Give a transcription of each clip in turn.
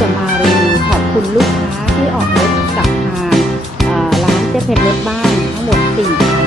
จะมารีวิวขอบคุณลูกค้าที่ออกรถกับทางร้านเจ๊เพ็ญรถบ้านทั้งหมด4คัน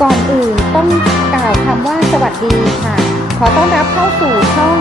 ก่อนอื่นต้องกล่าวคำว่าสวัสดีค่ะ ขอต้อนรับเข้าสู่ช่อง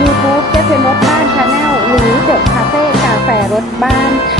YouTube เจ๊เพ็ญรถบ้าน Channel หรือ The Cafe กาแฟรถบ้านค่ะ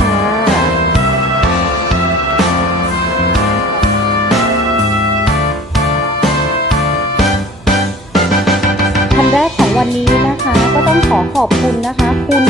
แรกของวันนี้นะคะ ก็ต้องขอขอบคุณนะคะ คุณ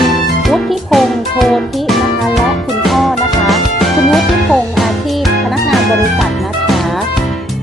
วุฒิพงษ์โทธินะคะ และคุณพ่อนะคะ คุณวุฒิพงษ์อาชีพพนักงานบริษัทนะคะ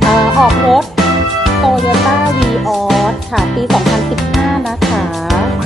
อออกรถโตโยต้าวีออสค่ะ ปี 2015 นะคะ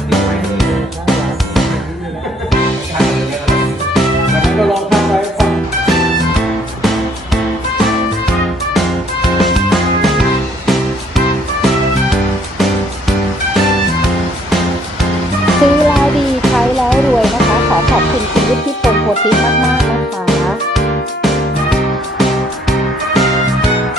ขอบคุณคุณวุฒิพงศ์โพธิมากๆ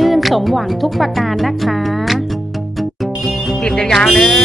ชื่นสมหวังทุกประการนะคะปิดยาวๆเลย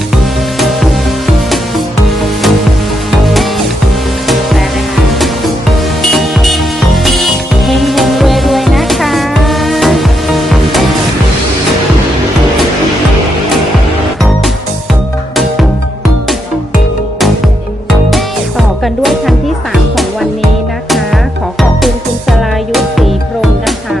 กันด้วยคันที่ 3 ของวันนี้นะคะ ขอขอบคุณคุณสลายุทธศรีพรมนะคะ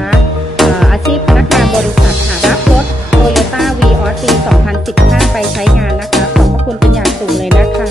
อาชีพพนักงานบริษัทค่ะรับรถ Toyota v ีออสปี2015 ไปใช้งานนะคะ ขอบพระคุณเป็นอย่างสูงเลยนะคะ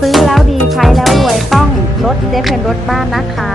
ซื้อแล้วดีใช้แล้วรวยต้องรถเจเป็นรถบ้านนะคะ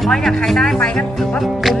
เพราะอยากใครได้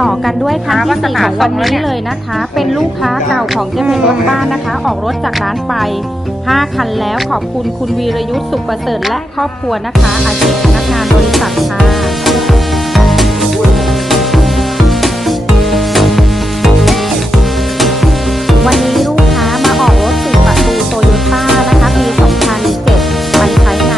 ต่อกันด้วยคันที่สี่ของวันนี้เลยนะคะ เป็นลูกค้าเก่าของเจ๊เป็นรถบ้านนะคะ ออกรถจากร้านไป 5 คันแล้วขอบคุณคุณวีรยุทธ์สุขประเสริฐและครอบครัวนะคะ อาชีพพนักงานบริษัทค่ะ